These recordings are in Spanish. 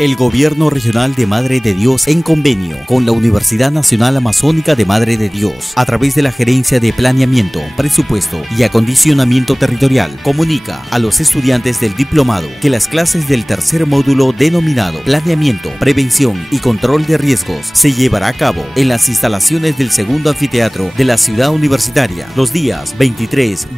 El Gobierno Regional de Madre de Dios, en convenio con la Universidad Nacional Amazónica de Madre de Dios, a través de la Gerencia de Planeamiento, Presupuesto y Acondicionamiento Territorial, comunica a los estudiantes del diplomado que las clases del tercer módulo denominado Planeamiento, Prevención y Control de Riesgos se llevará a cabo en las instalaciones del segundo anfiteatro de la ciudad universitaria los días 23,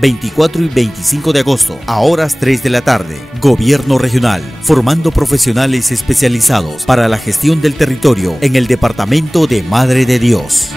24 y 25 de agosto a horas 3 de la tarde. Gobierno Regional, formando profesionales especializados para la gestión del territorio en el Departamento de Madre de Dios.